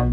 The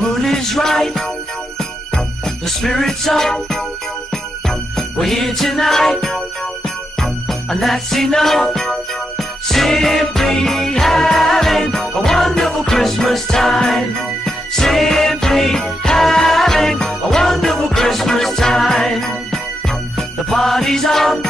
mood is right, the spirit's up. We're here tonight, and that's enough. Simply having a wonderful Christmas time. Simply having a wonderful Christmas time. The party's on,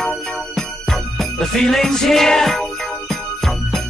the feeling's here.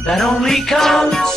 That only comes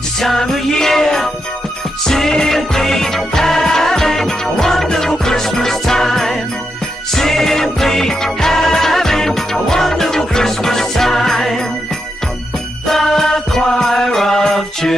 this time of year. Simply having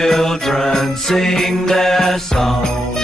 children sing their song.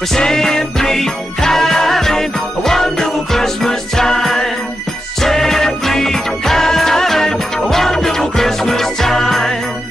We're simply having a wonderful Christmas time. Simply having a wonderful Christmas time.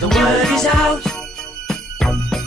The word is out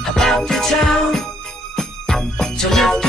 about the town to lift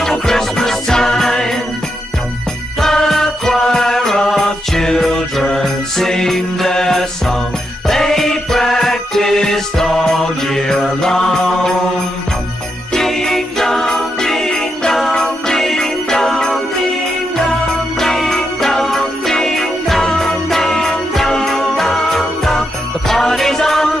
party's on,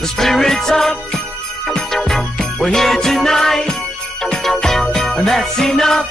the spirit's up. We're here tonight, and that's enough.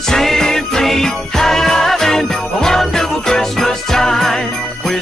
Simply having a wonderful Christmas time. We're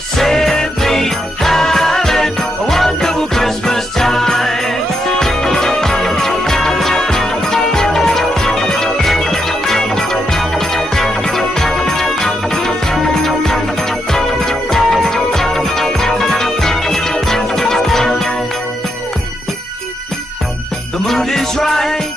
The mood is right,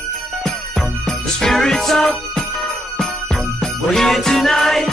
the spirit's up. We're here tonight,